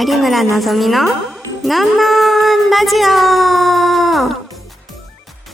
有村のぞみののんのんラジオ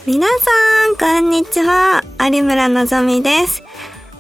皆さん、こんにちは。有村のぞみです。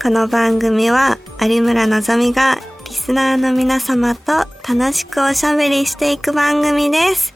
この番組は有村のぞみがリスナーの皆様と楽しくおしゃべりしていく番組です。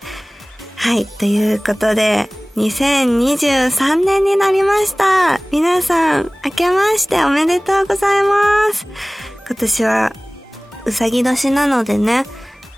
はい、ということで、2023年になりました。皆さん、明けましておめでとうございます。今年は、うさぎ年なのでね、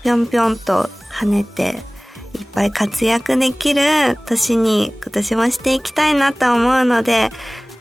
ぴょんぴょんと跳ねて、いっぱい活躍できる年に今年もしていきたいなと思うので、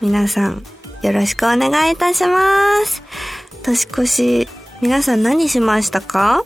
皆さん、よろしくお願いいたします。年越し、皆さん何しましたか？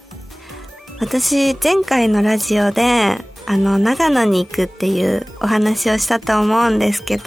私、前回のラジオで、あの、長野に行くっていうお話をしたと思うんですけど、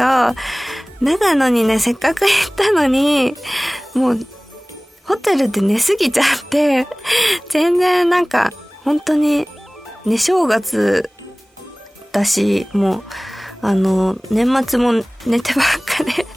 長野にね、せっかく行ったのに、もう、ホテルで寝すぎちゃって、全然なんか、本当に、寝正月だし、もう、あの、年末も寝てばっかで、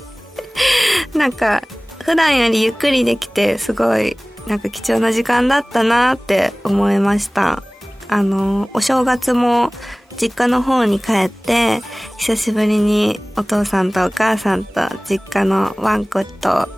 なんか、普段よりゆっくりできて、すごい、なんか貴重な時間だったなって思いました。あの、お正月も実家の方に帰って、久しぶりにお父さんとお母さんと実家のワンコと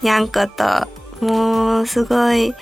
にゃんこと、もうすごい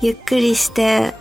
ゆっくりして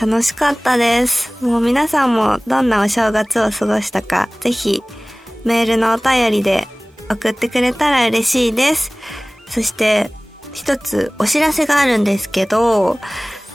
楽しかったです。もう皆さんもどんなお正月を過ごしたか、ぜひメールのお便りで送ってくれたら嬉しいです。そして一つお知らせがあるんですけど、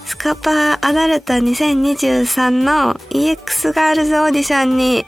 スカパーアダルト2023の EX ガールズオーディションに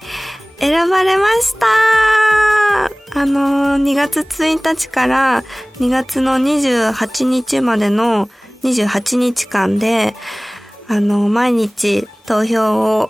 選ばれました。あの、2月1日から2月の28日までの28日間で、あの、毎日投票を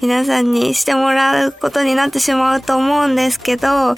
皆さんにしてもらうことになってしまうと思うんですけど、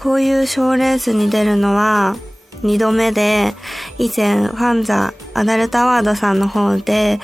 こういう賞レースに出るのは2度目で、以前ファンザアダルトアワードさんの方で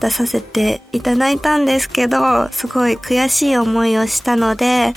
出させていただいたんですけど、すごい悔しい思いをしたので、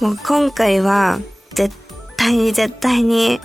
もう今回は絶対に絶対に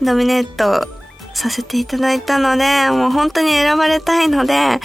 ノミネートさせていただいたので、もう本当に選ばれたいので、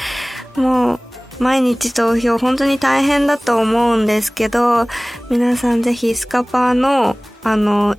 もう毎日投票本当に大変だと思うんですけど、皆さんぜひスカパーの、あの、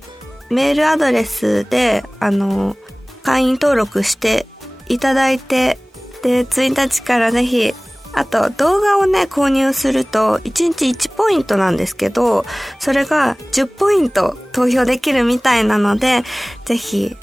メールアドレスで、あの、会員登録していただいて、で、1日からぜひ、あと動画をね、購入すると1日1ポイントなんですけど、それが10ポイント投票できるみたいなので、ぜひ、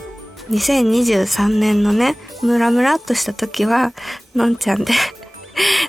2023年のね、ムラムラっとした時は、のんちゃんで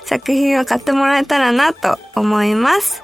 作品を買ってもらえたらなと思います。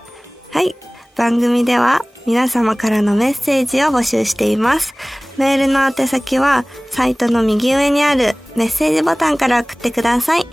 はい。番組では皆様からのメッセージを募集しています。メールの宛先はサイトの右上にあるメッセージボタンから送ってください。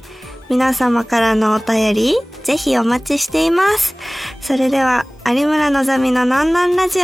皆様からのお便り、ぜひお待ちしています。それでは、有村のぞみののんのんラジオ、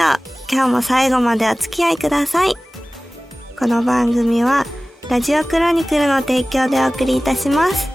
今日も最後までお付き合いください。この番組は、ラジオクロニクルの提供でお送りいたします。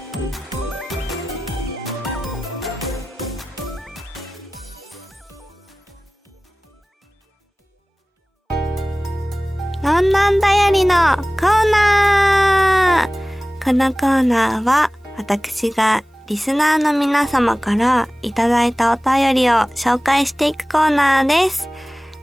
のんのんだよりのコーナーこのコーナーは私がリスナーの皆様からいただいたお便りを紹介していくコーナーです。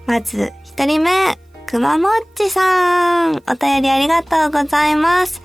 まず一人目、くまもっちさん。お便りありがとうございます。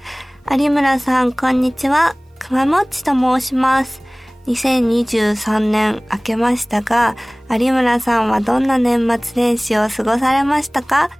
有村さん、こんにちは。くまもっちと申します。2023年明けましたが、有村さんはどんな年末年始を過ごされましたか？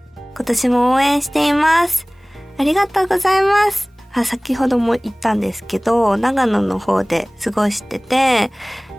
今年も応援しています。ありがとうございます。あ先ほども言ったんですけど、長野の方で過ごしてて、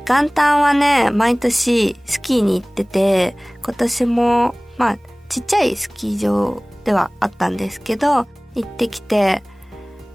元旦はね、毎年スキーに行ってて、今年も、まあ、ちっちゃいスキー場ではあったんですけど、行ってきて、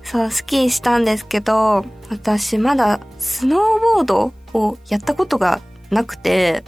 そう、スキーしたんですけど、私まだスノーボードをやったことがなくて、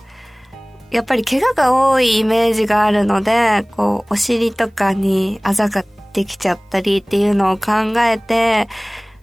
やっぱり怪我が多いイメージがあるので、こう、お尻とかにあざができちゃったりっていうのを考えて、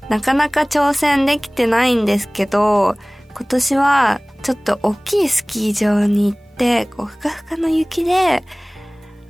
なかなか挑戦できてないんですけど、今年はちょっと大きいスキー場に行って、こう、ふかふかの雪で、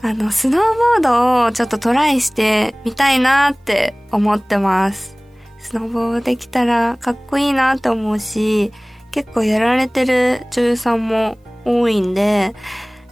あの、スノーボードをちょっとトライしてみたいなって思ってます。スノボーできたらかっこいいなって思うし、結構やられてる女優さんも多いんで、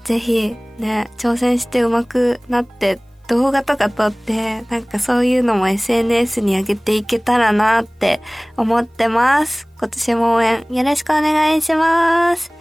ぜひね、挑戦して上手くなって動画とか撮って、なんかそういうのも SNS に上げていけたらなって思ってます。今年も応援よろしくお願いします。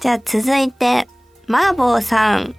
じゃあ続いて、マーボーさん。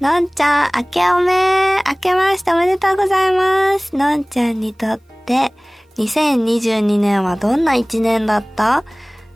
のんちゃん、明けおめ明けましておめでとうございます。のんちゃんにとって、2022年はどんな一年だった？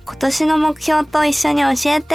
今年の目標と一緒に教えて。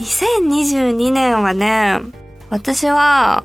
2022年はね、私は、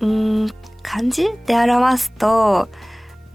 うーん、漢字で表すと、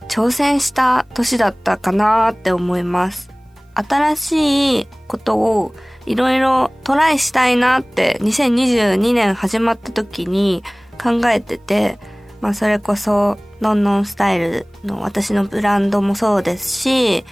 挑戦した年だったかなって思います。新しいことをいろいろトライしたいなって2022年始まった時に考えてて、まあそれこそノンノンスタイルの私のブランドもそうですし、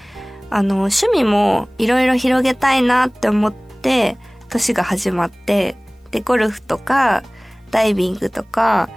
あの趣味もいろいろ広げたいなって思って年が始まって、でゴルフとかダイビングとか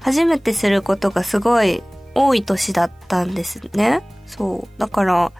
初めてすることがすごい多い年だったんですね。そう。だから、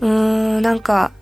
うーん、なんか、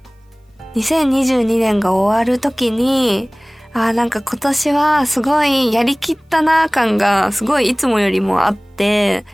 2022年が終わる時に、ああ、なんか今年はすごいやりきったな感がすごいいつもよりもあって、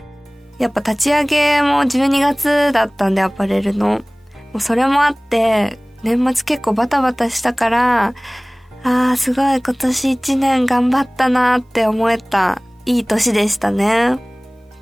やっぱ立ち上げも12月だったんでアパレルの。もうそれもあって、年末結構バタバタしたから、ああ、すごい今年1年頑張ったなーって思えたいい年でしたね。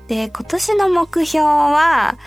で、今年の目標は、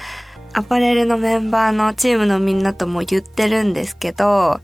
アパレルのメンバーのチームのみんなとも言ってるんですけど、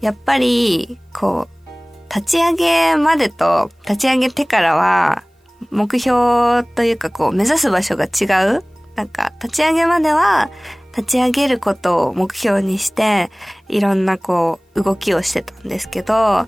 やっぱり、こう、立ち上げまでと立ち上げてからは、目標というかこう、目指す場所が違う？なんか、立ち上げまでは、立ち上げることを目標にして、いろんなこう、動きをしてたんですけど、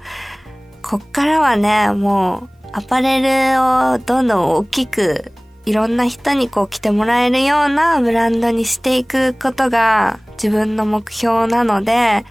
こっからはね、もう、アパレルをどんどん大きくいろんな人にこう着てもらえるようなブランドにしていくことが自分の目標なので、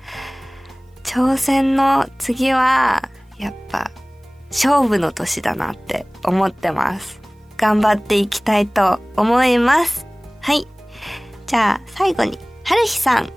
挑戦の次は、やっぱ、勝負の年だなって思ってます。頑張っていきたいと思います。はい。じゃあ、最後に、はるひさん。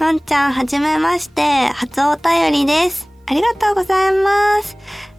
のんちゃん、はじめまして。初お便りです。ありがとうございます。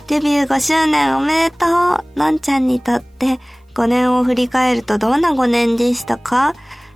デビュー5周年おめでとう。のんちゃんにとって5年を振り返るとどんな5年でしたか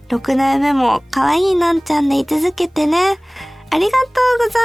?6 年目も可愛いなんちゃんで居続けてね。ありがとうござい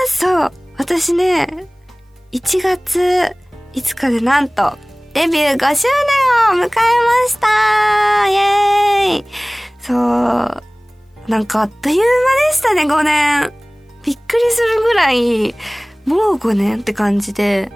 ます。そう。私ね、1月5日でなんと、デビュー5周年を迎えましたイェーイそう。なんかあっという間でしたね、5年。びっくりするぐらい、もう5年って感じで、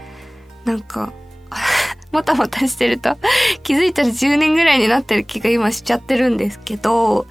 なんか、もたもたしてると気づいたら10年ぐらいになってる気が今しちゃってるんですけど、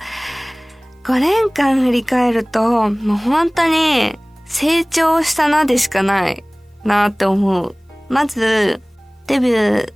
5年間振り返ると、もう本当に成長したなでしかないなって思う。まず、デビュー、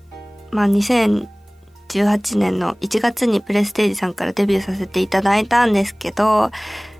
まあ、2018年の1月にプレステージさんからデビューさせていただいたんですけど、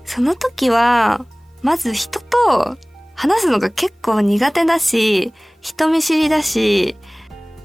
その時は、まず人と話すのが結構苦手だし、人見知りだし、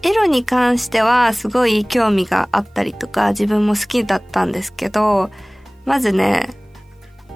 エロに関してはすごい興味があったりとか自分も好きだったんですけど、まずね、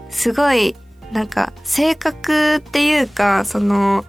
すごいなんか性格っていうか、その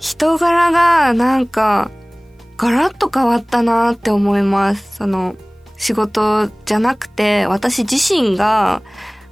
人柄がなんかガラッと変わったなって思います。その仕事じゃなくて私自身が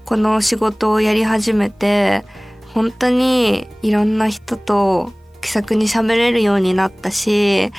この仕事をやり始めて本当にいろんな人と気さくに喋れるようになったし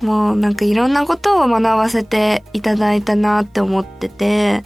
もうなんかいろんなことを学ばせていただいたなって思ってて、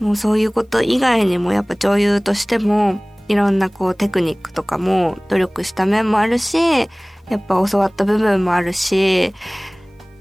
もうそういうこと以外にもやっぱ女優としてもいろんなこうテクニックとかも努力した面もあるし、やっぱ教わった部分もあるし、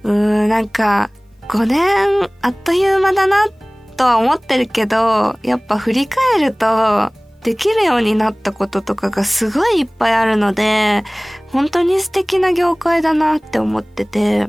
うーん、なんか5年あっという間だなとは思ってるけど、やっぱ振り返るとできるようになったこととかがすごいいっぱいあるので、本当に素敵な業界だなって思ってて、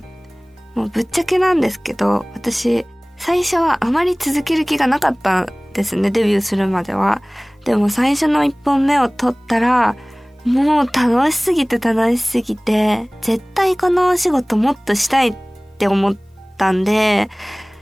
もうぶっちゃけなんですけど、私、最初はあまり続ける気がなかったんですね、デビューするまでは。でも最初の一本目を取ったら、もう楽しすぎて楽しすぎて、絶対このお仕事もっとしたいって思ったんで、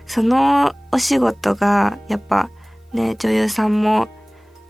そのお仕事がやっぱね、女優さんも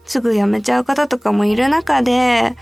すぐ辞めちゃう方とかもいる中で、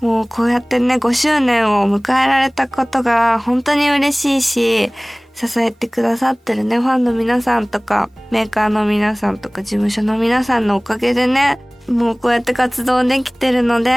もうこうやってね、5周年を迎えられたことが本当に嬉しいし、支えてくださってるね、ファンの皆さんとか、メーカーの皆さんとか、事務所の皆さんのおかげでね、もうこうやって活動できてるので、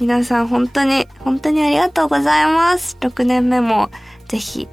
皆さん本当に、本当にありがとうございます。6年目もぜひ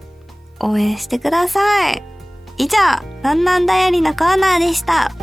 応援してください。以上、なんなんだよりのコーナーでした。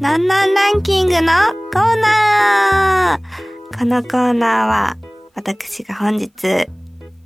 なんなんランキングのコーナーこのコーナーは、私が本日、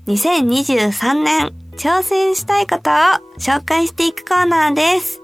2023年挑戦したいことを紹介していくコーナーです。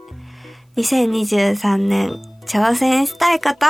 2023年挑戦したいこと。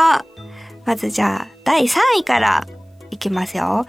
まずじゃあ、第3位からいきますよ。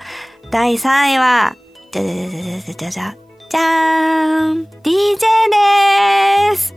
第3位は、じゃじゃじゃじゃじゃじゃじゃ、じゃーん !DJ でーす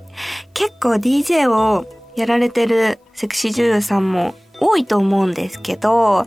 結構 DJ をやられてるセクシー女優さんも多いと思うんですけど、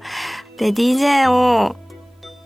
で、DJ を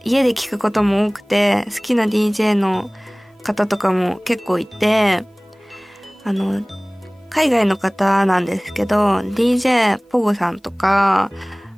家で聞くことも多くて、好きな DJ の方とかも結構いて、あの、海外の方なんですけど、DJ ポゴさんとか、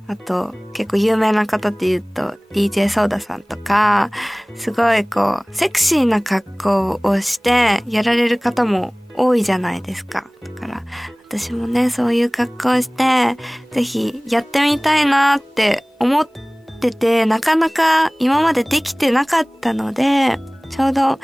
あと結構有名な方って言うと DJ ソーダさんとか、すごいこう、セクシーな格好をしてやられる方も多いじゃないですか。だから、私もね、そういう格好をして、ぜひやってみたいなって思ってて、なかなか今までできてなかったので、ちょうど、あ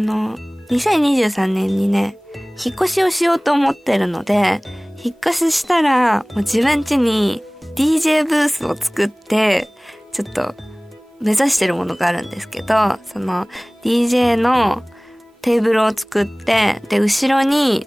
の、2023年にね、引っ越しをしようと思ってるので、引っ越ししたら、もう自分家に DJ ブースを作って、ちょっと目指してるものがあるんですけど、その DJ のテーブルを作って、で、後ろに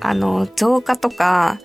あの、造花とか、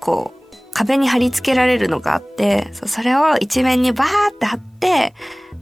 こう、壁に貼り付けられるのがあって、それを一面にバーって貼って、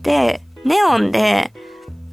で、ネオンで、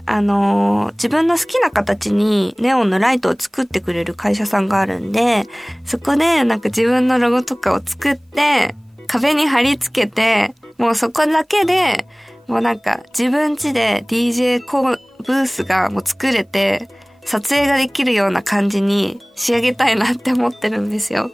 あのー、自分の好きな形にネオンのライトを作ってくれる会社さんがあるんで、そこでなんか自分のロゴとかを作って、壁に貼り付けて、もうそこだけで、もうなんか自分家で DJ コブースがもう作れて、撮影ができるような感じに仕上げたいなって思ってるんですよ。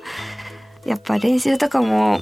やっぱ練習とかも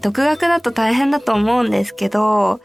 独学だと大変だと思うんですけど、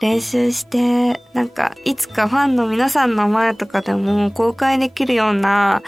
練習して、なんか、いつかファンの皆さんの前とかでも公開できるような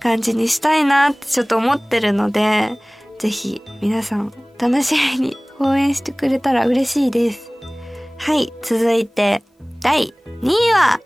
感じにしたいなってちょっと思ってるので、ぜひ皆さん楽しみに応援してくれたら嬉しいです。はい、続いて、第2位は、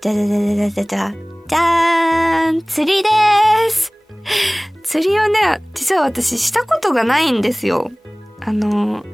じゃじゃじゃじゃじゃじゃ、じゃーん釣りです釣りをね、実は私したことがないんですよ。あの、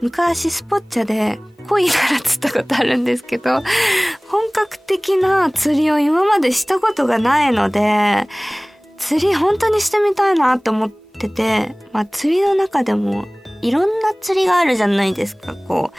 昔スポッチャで恋なら釣ったことあるんですけど、本格的な釣りを今までしたことがないので、釣り本当にしてみたいなと思ってて、まあ釣りの中でもいろんな釣りがあるじゃないですか。こ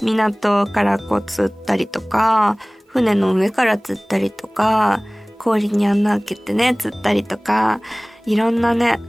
う、港からこう釣ったりとか、船の上から釣ったりとか、氷に穴開けてね、釣ったりとか、いろんなね、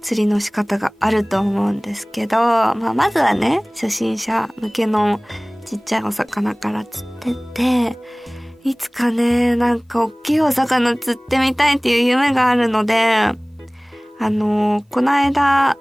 釣りの仕方があると思うんですけど、まあ、まずはね、初心者向けのちっちゃいお魚から釣ってて、いつかね、なんか大きいお魚釣ってみたいっていう夢があるので、あの、この間、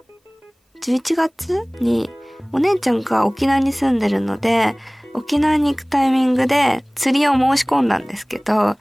11月にお姉ちゃんが沖縄に住んでるので、沖縄に行くタイミングで釣りを申し込んだんですけど、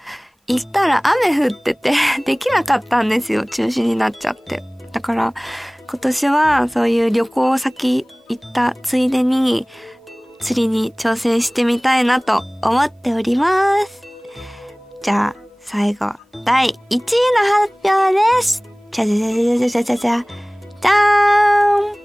行ったら雨降ってて できなかったんですよ。中止になっちゃって。だから今年はそういう旅行先行ったついでに釣りに挑戦してみたいなと思っております。じゃあ最後第1位の発表です。じゃじゃじゃじゃじゃじゃじゃじゃーん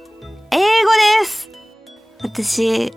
英語です私、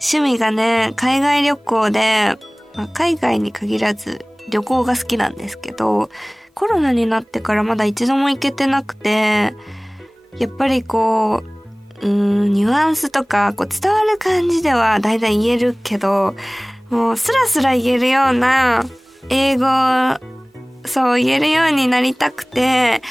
趣味がね、海外旅行で、まあ、海外に限らず旅行が好きなんですけど、コロナになってからまだ一度も行けてなくて、やっぱりこう、うん、ニュアンスとか、こう伝わる感じではだいたい言えるけど、もうスラスラ言えるような英語、そう言えるようになりたくて、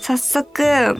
早速、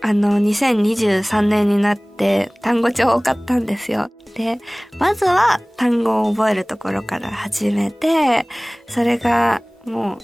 あの、2023年になって単語帳多かったんですよ。で、まずは単語を覚えるところから始めて、それがもう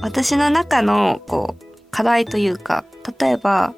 私の中のこう課題というか、例えば、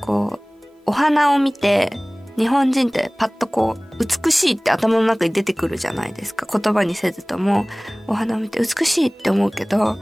こう、お花を見て、日本人ってパッとこう、美しいって頭の中に出てくるじゃないですか。言葉にせずとも、お花を見て美しいって思うけど、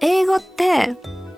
英語って、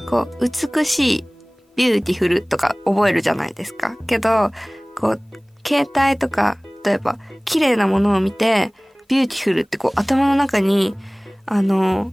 こう、美しい beautiful とか覚えるじゃないですか。けど、こう、携帯とか、例えば、綺麗なものを見て、 beautiful ってこう頭の中に、あの、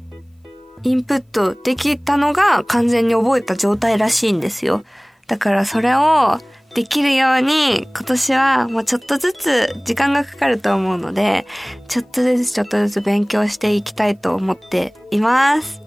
インプットできたのが完全に覚えた状態らしいんですよ。だからそれをできるように今年はもうちょっとずつ時間がかかると思うので、ちょっとずつちょっとずつ勉強していきたいと思っています。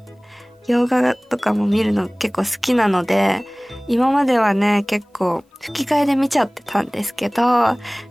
洋画とかも見るの結構好きなので、今まではね、結構吹き替えで見ちゃってたんですけど、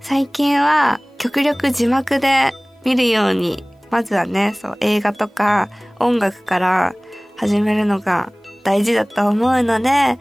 最近は極力字幕で見るように、まずはね、そう映画とか音楽から始めるのが大事だと思うので、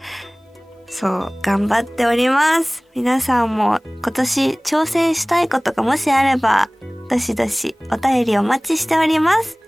そう、頑張っております。皆さんも今年挑戦したいことがもしあれば、どしどしお便りお待ちしております。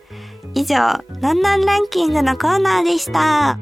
以上、なんなんランキングのコーナーでした。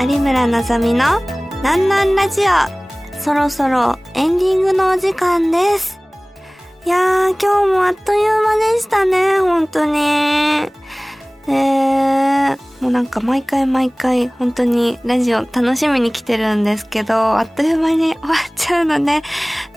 有村のぞみのなんなんラジオ。そろそろエンディングのお時間です。いやー、今日もあっという間でしたね、本当に。えー、もうなんか毎回毎回本当にラジオ楽しみに来てるんですけど、あっという間に終わっちゃうので、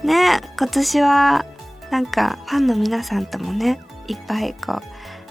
ね、今年はなんかファンの皆さんともね、いっぱいこう、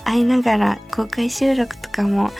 会いながら公開収録とかも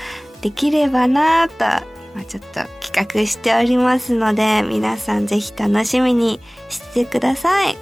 できればなぁと、今ちょっと企画しておりますので、皆さんぜひ楽しみにしてください。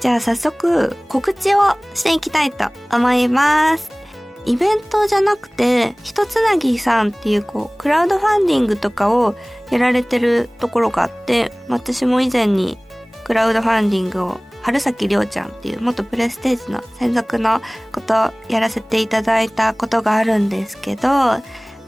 じゃあ早速告知をしていきたいと思います。イベントじゃなくて、ひとつなぎさんっていうこう、クラウドファンディングとかをやられてるところがあって、私も以前にクラウドファンディングを春崎りょうちゃんっていう元プレステージの専属のことやらせていただいたことがあるんですけど、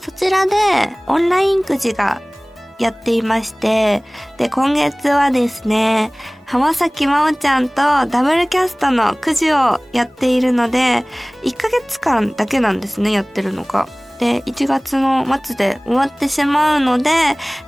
そちらでオンラインくじがやっていまして、で、今月はですね、浜崎真央ちゃんとダブルキャストのくじをやっているので、1ヶ月間だけなんですね、やってるのが。で、1月の末で終わってしまうので、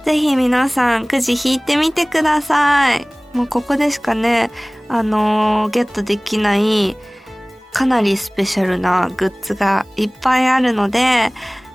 ぜひ皆さんくじ引いてみてください。もうここでしかね、あのー、ゲットできない、かなりスペシャルなグッズがいっぱいあるので、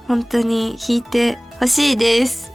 本当に引いてほしいです。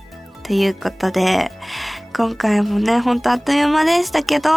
ということで、今回もね、ほんとあっという間でしたけど、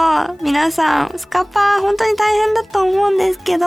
皆さん、スカパー本当に大変だと思うんですけど、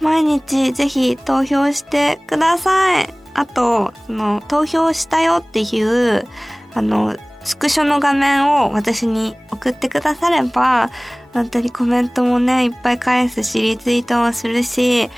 毎日ぜひ投票してください。あと、その、投票したよっていう、あの、スクショの画面を私に送ってくだされば、本当にコメントもね、いっぱい返すし、リツイートもするし、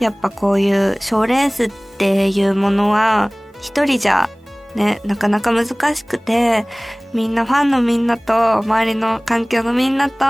やっぱこういう賞レースっていうものは、一人じゃね、なかなか難しくて、みんなファンのみんなと、周りの環境のみんなと、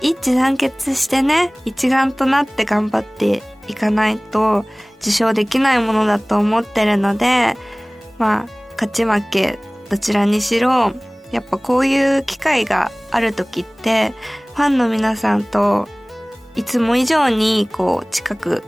一致団結してね、一丸となって頑張っていかないと、受賞できないものだと思ってるので、まあ、勝ち負け、どちらにしろ、やっぱこういう機会がある時って、ファンの皆さんと、いつも以上に、こう、近く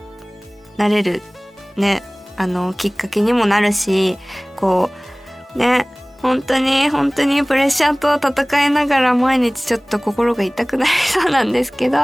なれる、ね、あの、きっかけにもなるし、こう、ね、本当に本当にプレッシャーと戦いながら毎日ちょっと心が痛くなりそうなんですけど、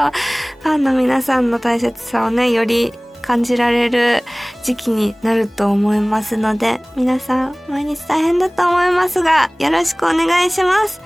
ファンの皆さんの大切さをね、より感じられる時期になると思いますので、皆さん毎日大変だと思いますが、よろしくお願いします。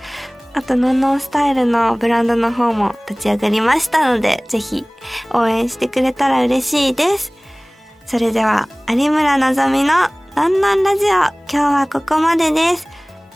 あと、ノンノンスタイルのブランドの方も立ち上がりましたので、ぜひ応援してくれたら嬉しいです。それでは、有村のぞみのランナンラジオ、今日はここまでです。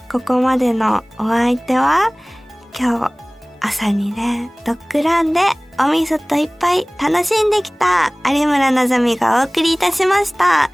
ここまでのお相手は、今日、朝にね、ドッグランでお味噌といっぱい楽しんできた有村のぞみがお送りいたしました。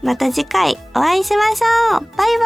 また次回お会いしましょう。バイバ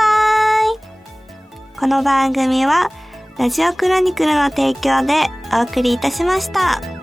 ーイ。この番組は、ラジオクロニクルの提供でお送りいたしました。